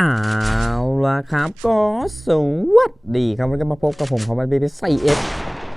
เอาละครับ ก็สวัสดีครับวันนี้ก็มาพบกับผมของมันเบบี้ใส่เอฟ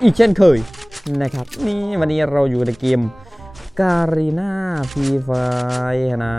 อีกเช่นเคยนะครับ นี่วันนี้เราอยู่ในเกมการีนาพีไฟนะ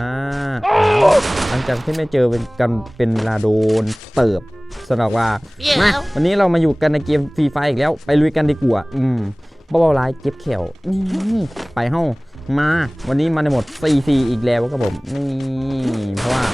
หลังจากที่ไม่เจอเป็นกันเป็นเวลาโดนเติบสำหรับว่ามาวันนี้เรามาอยู่กันในเกมฟรีไฟอีกแล้ว ไปลุยกันดีกว่าอืมเบาๆร้ายเก็บแขวนี่ไปเฮ้ามา วันนี้มาในหมด4 4อีกแล้วครับผมนี่เพราะว่า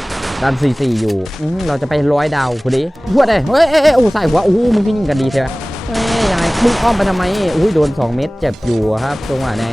ดัน4 4อยู่อืมเราจะไปร้อยดาวคุณดิหัวได้เฮ้ยเอ้ยเอ้ยโอ้ใส่หัวโอ้โหมึงก็ยิงกันดีใช่ไหมเฮ้ยยังไงมึงอ้อมไปทำไมอุ้ยโดน 2 เม็ดเจ็บอยู่ครับจังหวะไหน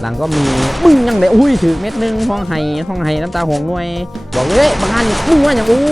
หลังก็มีมึงยังไงอุ้ยถือเม็ดหนึงห้องไห้ห้องไห้น้ำตาหงหน่วย บอกเลยเฮ้ยบางอันนี่มึงว่าอย่างอู้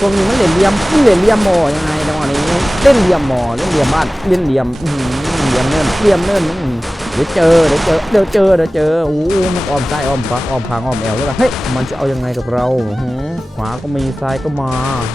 ตรงนี้มันเหลี่ยมเหลี่ยมมึงเหลี่ยมเหลี่ยมหมอยังไงจังหวะนี้เล่นเหลี่ยมหมอเล่นเหลี่ยมบ้านเล่นเหลี่ยมอื้อหือเหลี่ยมเนินเหลี่ยมเนินอื้อหือเดี๋ยวเจอเดี๋ยวเจอเดี๋ยวเจอเดี๋ยวเจออู้มันอ้อมซ้ายอ้อมขวาอ้อมพางอ้อมแอวด้วยล่ะเฮ้ยมันจะเอายังไงกับเราหืขวาก็มีซ้ายก็มา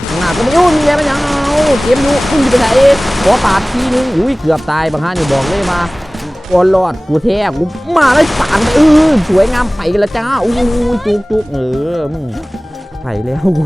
ข้างหน้าก็มีอู้มีอะไรมันยังเอาเกมอยู่มึงจะไปไหนขอปาดทีนึงอุ้ยเกือบตายบางฮันนี่บอกเลยมาโอ้รอดกูแท้กูมาแล้วปานเออสวยงามไปกันล้วจ้าอู้จุกจุกเออมึงไปแล้วกู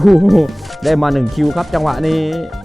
ได้มาหนึ่งคิวครับ จังหวะนี้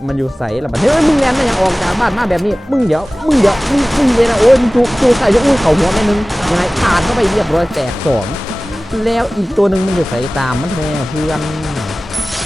มันอยู่ใสแล้วบัดเฮ้ยมึงแลนมันยังออกจากบ้านมาแบบนี้ มึงเดี๋ยวมึงเดี๋ยวมึงมึงเลยนะโอ้ยมึงจุกจุกใส่จะอุ้ยเข่าหัวแม่นึงยังไงผ่านเข้าไปเรียบร้อยแตกสองแล้วอีกตัวหนึ่งมันอยู่ใส่ตามมันแท้เพื่อน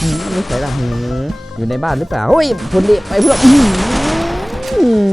หืมมันไม่ใส่ละหืออยู่ในบ้านหรือเปล่าเฮ้ยผลเด็ไปเพื่อน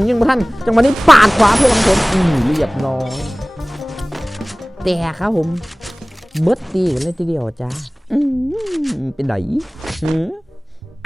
ยังบ่ทันจังหวะนี้ปาดขวาเพื่อบังผลเรียบร้อยแต่ครับผมเบิดตีกันเลยทีเดียวจ้าเป็นไหนหื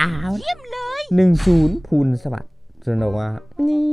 อ้าวเยี่ยมเลยหนึ่งศูนย์พูนสวัสดิ์สนุกว่า นี่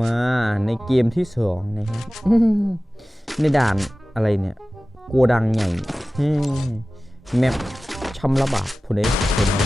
มาในเกมที่สองนะครับในด่านอะไรเนี่ยโกดังใหญ่อืมแมปชำระบาดผู้ใดเห็นไหม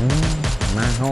อืมมาเฮา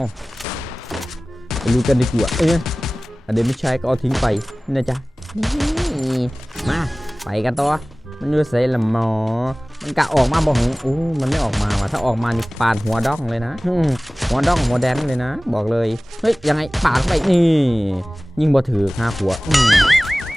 ไปดูกันดีกว่าเอ้ยอันเดยวไม่ใช่ก็เอาทิ้งไปนะจ๊ะนี่มา ไปกันต่อ มันอยู่ใส่ละหมอ มันกะออกมาบอกหงอู้มันไม่ออกมาว่ะ ถ้าออกมานี่ปาดหัวด้องเลยนะหัวด้องหัวแดนเลยนะ บอกเลย เฮ้ยยังไงปาดเข้าไปนี่ ยิงบ่ถือห้าหัวบ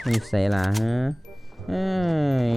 มันใส่ละฮะเอ้ย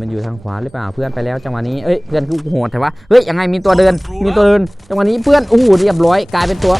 มันอยู่ทางขวาหรือเปล่าเพื่อนไปแล้วจังหวะนี้เอ้ยเพื่อนคือโหดแต่ว่าเฮ้ยยังไงมีตัวเดิน มีตัวเดินจังหวะนี้เพื่อนอู้เรียบร้อยกลายเป็นตัว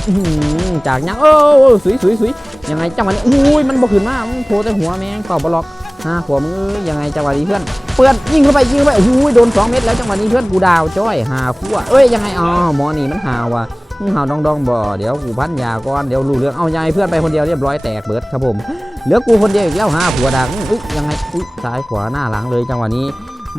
จากยังเออสวยสวยสวยยังไงจังหวะนี้อุ้ยมันบ่ขึ้นมามันโผล่แต่หัวแม่งเป่าบล็อก ห้าหัวมือยังไงจังหวะนี้เพื่อนเปือนยิงเข้าไปยิงเข้าไปโอ้โหโดนสองเม็ดแล้วจังหวะนี้เพื่อนกูดาวจ้อยหาขั้วเอ้ยยังไงอ๋อหมอนี่มันหาว่ะมึงหาดองดองบ่เดี๋ยวกูพันยาก่อนเดี๋ยวรู้เรื่องเอายังไงเพื่อนไปคนเดียวเรียบร้อยแตกเบิดครับผมเหลือกูคนเดียวอีกแล้วห้าผัวดังอุ้ยยังไงอุ้ยซ้ายขวาหน้าหลังเลยจังหวะนี้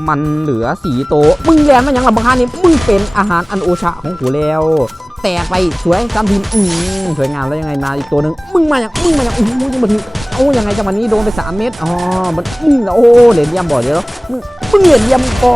มันเหลือสีโต มึงแลนมันยังลำบากนี่มึงเป็นอาหารอันโอชะของกูแล้ว แตกไปสวยตามทีมอืมสวยงามแล้วยังไงมาอีกตัวหนึ่งมึงมาอย่างมึงมาอย่างอู้หูยังมาถึง อ้ยังไงจังหวะนี้โดนไปสามเม็ดอ๋อมันมึงแล้วโอ้เหรียญเยี่ยมบ่เดี๋ยวมึงเหรียญเยี่ยมก็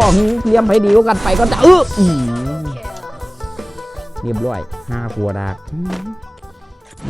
เหรียญไปดีกันไปก็จะเออเรียบร้อยห้าหัวดาก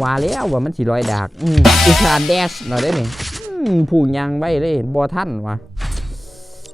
ว่าแล้วว่ามันสี่ร้อยดากอืมอุตส่าห์แดชหน่อยได้ไหมผูกยางไว้เลยบอท่านว่ะ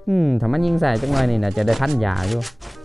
อืมถ้ามันยิงใส่จังเลยนี่นะจะได้พันยาอยู่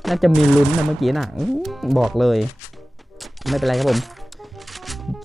น่าจะมีลุ้นนะเมื่อกี้น่ะบอกเลย ไม่เป็นไรครับผม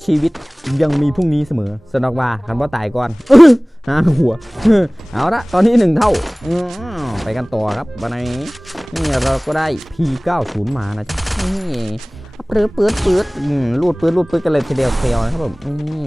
ชีวิตยังมีพรุ่งนี้เสมอสนอกว่าคันว่าตายก่อนฮะหัว เอาละตอนนี้หนึ่งเท่าอไปกันต่อครับวันนี้นี่เราก็ได้ P90 มานะจ๊ะนี่ปืดปืดปืดรูดปืดรูดปืดกันเลยทีเดียวเทียวนะครับผมนี่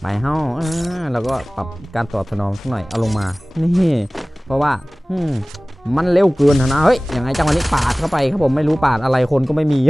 ไปเฮ้าอ่าแล้วก็ปรับการตอบสนองสักหน่อยเอาลงมา นี่ เพราะว่าอืมมันเร็วเกินนะเฮ้ยยังไงจังหวะนี้ปาดเข้าไปครับผมไม่รู้ปาดอะไรคนก็ไม่มี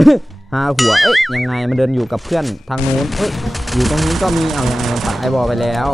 หาหัว เอ้ยยังไงมันเดินอยู่กับเพื่อนทางนู้นเฮ้ยอยู่ตรงนี้ก็มีเอายังไงมันปัดไอบอลไปแล้ว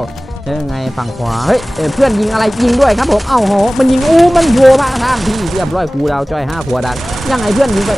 ยังไงฝั่งขวาเฮ้ยเพื่อนยิงอะไรยิงด้วยครับผมเอ้าโหมันยิงอู้มันโยมาทางที่เรียบร้อยกูดาวจอยห้าหัวดังยังไงเพื่อนยิงไป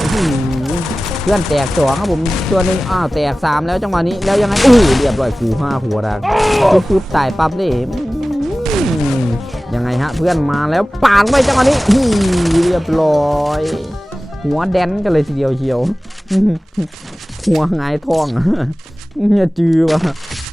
เพื่อนแตกสองครับผมตัวหนึ่งอ้าวแตกสามแล้วจังหวะนี้แล้วยังไงอู้เรียบร้อยกูห้าหัวดังปุ๊บปุ๊บตายปั๊บเลยยังไงฮะเพื่อนมาแล้วปาดไปจังหวะนี้เรียบร้อย หัวแดนกันเลยทีเดียวเชียว หัวหงายท้องเนี่ยจือวะ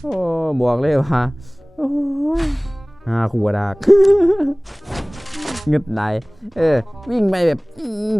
โอ้บอกเลยว่าโอ้ยหาขัวดากเงึดไหลเออ วิ่งไปแบบ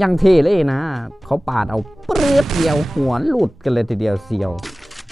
ยังเทเลยนะ เขาปาดเอาเปรียเดียวหัวหลุดกันเลยทีเดียวเสียว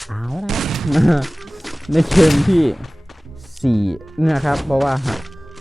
เอาละในเกมที่สี่นะครับ เพราะว่า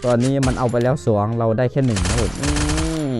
ตอนนี้มันเอาไปแล้วสองเราได้แค่หนึ่งนะผมอืม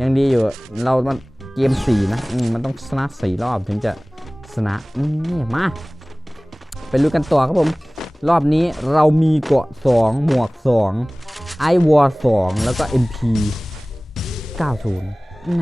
ยังดีอยู่ เรามันเกมสี่นะมันต้องชนะสี่รอบถึงจะชนะนี่มาไปลุยกันต่อครับผม รอบนี้เรามีเกาะ2หมวก2ไอวอร์2แล้วก็ MP 90นะ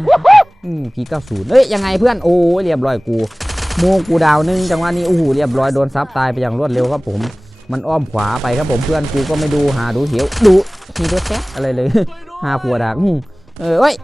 ครับอืม P 90เฮ้ย ยังไงเพื่อน โอ้ยเรียบร้อยกูโมกูดาวนึงจังหวะนี้โอ้โหเรียบร้อยโดนซับตายไปอย่างรวดเร็วครับผม มันอ้อมขวาไปครับผมเพื่อนกูก็ไม่ดูหาดูเหวดูฮีโดแท็กอะไรเลยหาขวดอะอืมเออเอ้ย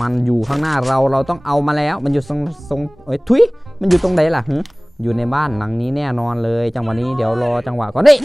มันอยู่ข้างหน้าเราเราต้องเอามาแล้ว มันอยู่ตรงตรงเอ้ยทุยมันอยู่ตรงไหนล่ะหึอยู่ในบ้านหลังนี้แน่นอนเลย จังหวะนี้เดี๋ยวรอจังหวะก่อนนี่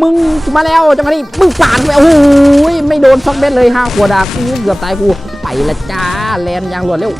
มึงมาแล้วจังหวะนี้มึงปาดไปโอ้โหไม่โดนซ็อกเบ็ดเลยห้าขวดอะกูเกือบตายกูไปละจ้าแลนยางรวดเร็ว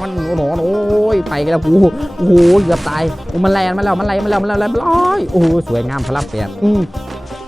มันโอ้โหโอ้ยไปกันแล้วกูโอ้โหเกือบตายมันแลนมาแล้วมันไหลมาแล้วมันแล้วมันร้อยโอ้สวยงามพลับแปดอืม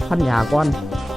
พันยาก้อน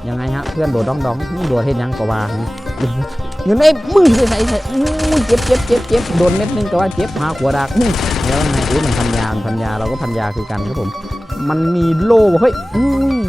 ยังไงฮะเพื่อนโดดดองดองโดดเห็นยังกว่า เงินไอ้มึงใส่ใส่ใส่มึงเจ็บเจ็บเจ็บเจ็บโดนเม็ดนึงก็ว่าเจ็บหาขวดากอื้อแล้วไงเอ้ยมันพันยามันพันยาเราก็พันยาคือกันครับผม มันมีโล่เฮ้ย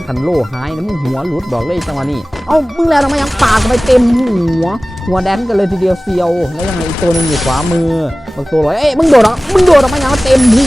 พันโล่หายนะมึงหัวหลุดบอกเลยจังหวะนี้เอ้ามึงแล้วทำไมยังปาดไปเต็มหัว หัวแดนกันเลยทีเดียวเซียวแล้วยังไงอีกตัวหนึงอยู่ขวามือบางตัวลอยเอ้ยมึงโดดออมึงโดดออกมายังเต็มหั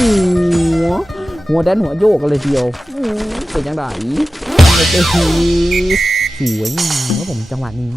วหัวแดนหัวโยกกันเลยทีเดียวเป็นยังไงโอ้โหสวยงามครับผมจังหวะนี้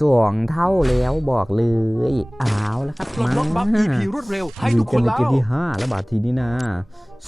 สองเท่าแล้วบอกเลยอ้าวแล้วครับปลดมาล็อกบัฟ EP รวดเร็ว ให้อยู่ทุกคกันนในแล้เกมวที่5แล้วบาททีนี้นะ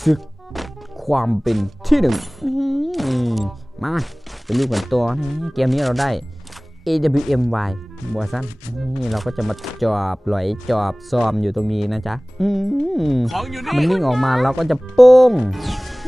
ศึกความเป็นที่หนึ่งอืมมาไปรูปกันตัวนี่เกมนี้เราได้ AWMY บัวสั้นนี่เราก็จะมาจอบหลอยจอบซ้อมอยู่ตรงนี้นะจ๊ะอืมของอยู่มันนี่วิ่งออกมาเราก็จะโป้ง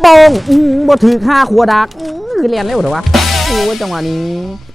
โป้งอืมบ่ถือค่าขวดักอื้อคือเรียนเร็วเถอะวะโอ้ยจังหวะนี้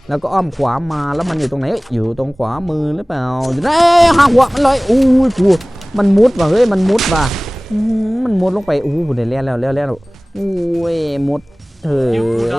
แล้วก็อ้อมขวามาแล้วมันอยู่ตรงไหนเอ้ยอยู่ตรงขวามือหรือเปล่าอยู่ไหนห้าขวามันลอยอู้ยกูมันมุดว่ะเฮ้ยมันมุดว่ะอื้อมันมุดลงไปอู้หูเดี๋ยวเรียนแล้วเรียนแล้วโอ้ยมุดเถอ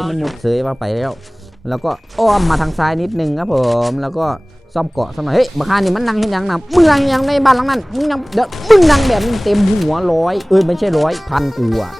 ะมันมุดเสยมาไปแล้ว แล้วก็อ้อมมาทางซ้ายนิดนึงครับผมแล้วก็ซ่อมเกาะสักหน่อยเฮ้ยบักฮานี่มันนั่งเห็นยังนะมึงนั่งยังในบ้านหลังนั้นมึงนั่งเดี๋ยวมึงนั่งแบบนี้เต็มหัวร้อยเอ้ยไม่ใช่ร้อยพันกูอะ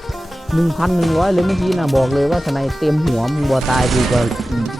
หนึ่งพันหนึ่งร้อยเลยเมื่อกี้นะบอกเลยว่าทนายเต็มหัวมึงบัวตายกูก็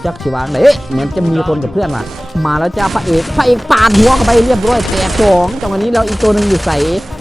จักชิวางเลยเฮ้ยเหมือนจะมีคนกับเพื่อนว่ะมาแล้วจ้าพระเอกพระเอกปาดหัวเข้าไปเรียบร้อยแตกสองจังหวะนี้เราอีกตัวหนึ่งอยู่ใส่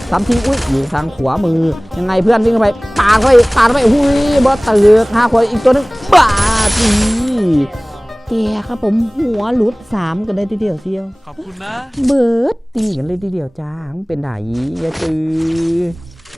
สามทีอุ้ยอยู่ทางขวามือ ยังไงเพื่อนวิ่งเข้าไปปาดเข้าไปปาดเข้าไปหุ้ยบอสเตือกห้าคนอีกตัวหนึงบาดอีแกครับผมหัวหลุดสามกันเลยทีเดียวเชียวขอบคุณนะ เบิร์ดตีกันเลยทีเดียวจ้ามันเป็นด่ายีอย่าจือ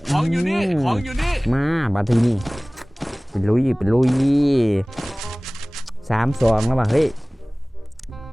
ของอยู่นี่ ของอยู่นี่ มาบัดทีนี่เป็นลุยเป็นลุยสามสองแล้วว่ะเฮ้ย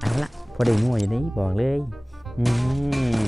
เอาละพอได้งัวอยู่นี่บอกเลยอืม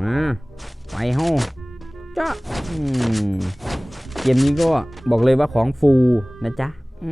มาไปห้องจ้าอืมเกมนี้ก็บอกเลยว่าของฟูนะจ๊ะอื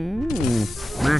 มมา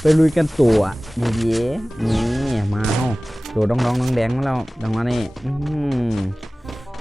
ไปลุยกันตัวเย่เย่นี่มาห้องโดดดองดองดองแดงของเราดังมานี่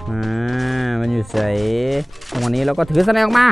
อ่ามันอยู่ใส่ตรงวันนี้เราก็ถือสดงออกมา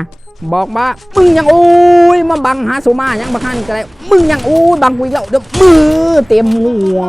บอกว่ามึงยังอุ้ยมาบังหาโซมายังบังคันกันเลยมึงยังอุ้ยบังกูอีกแล้วเดี๋ยวมือเต็มหัว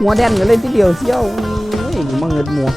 หัวแดนกันเลยทีเดียวเชียวอุ้ยกูมาเงินมัว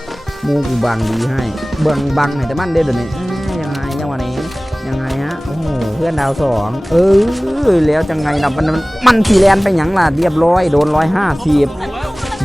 มูกูบังดีให้เบิ่งบังให้แต่มันเด้อเดี๋ยวนี้ยังไงยังวันนี้ยังไงฮะโอ้โหเพื่อนดาวสองเออแล้วจังไงล่ะมันมันมันสีแลนไปหยังล่ะเรียบร้อยโดนร้อยห้าสิบ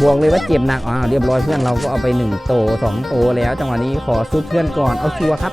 บวกเลยว่าเจ็บหนักอ่าเรียบร้อยเพื่อนเราก็เอาไป1โต2โตแล้วจังหวะนี้ขอซุดเพื่อนก่อนเอาชัวร์ครับ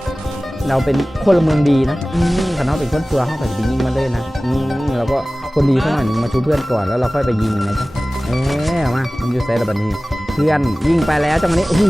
เราเป็นคนละเมืองดีนะอืมขนาดเป็นคนชัวร์เข้าไปไปยิงมันเลยนะอืมเราก็คนดีสักหน่อยหนึ่งมาชูเพื่อนก่อนแล้วเราค่อยไปยิงนะจ๊ะเอ๊ะมามันอยู่ไซด์ระบัดนี้ เพื่อนยิงไปแล้วจังหวะนี้อ้โห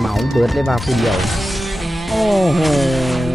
เหมาเบิร์ดเลยว่าผู้เดียวโอ้โห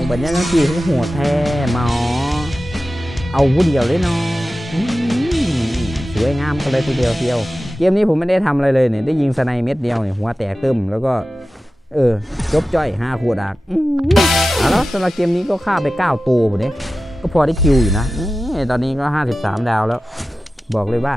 บัญญัติทั้งสี่ทั้งหัวแท้หมอเอาผู้เดียวเลยเนาะสวยงามกันเลยทีเดียวเดียว เกมนี้ผมไม่ได้ทำอะไรเลยเนี่ยได้ยิงสไนเม็ดเดียวเนี่ยหัวแตกตึมแล้วก็เออจบจ้อยห้าขวดดักอื้อเอาแล้วสำหรับเกมนี้ก็ฆ่าไป9ตัวผมเนี่ยก็พอได้คิวอยู่นะตอนนี้ก็53ดาวแล้ว บอกเลยว่า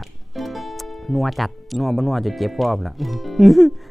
นัวจัดนัวบนัวจะเจ็บคอบแล้ว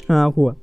ห้าขวด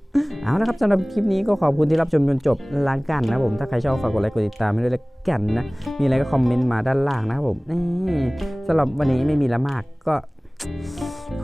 เอาละครับสำหรับคลิปนี้ก็ขอบคุณที่รับชมจนจบล้างกันนะผมถ้าใครชอบฝากกดไลค์กดติดตามให้ด้วยละกันนะ มีอะไรก็คอมเมนต์มาด้านล่างนะครับผมสำหรับวันนี้ไม่มีละมากก็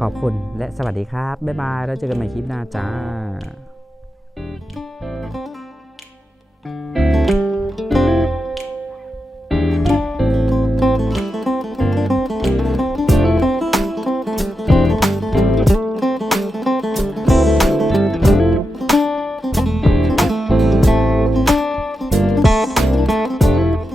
ขอบคุณและสวัสดีครับ บ๊ายบาย แล้วเจอกันใหม่คลิปหน้าจ้า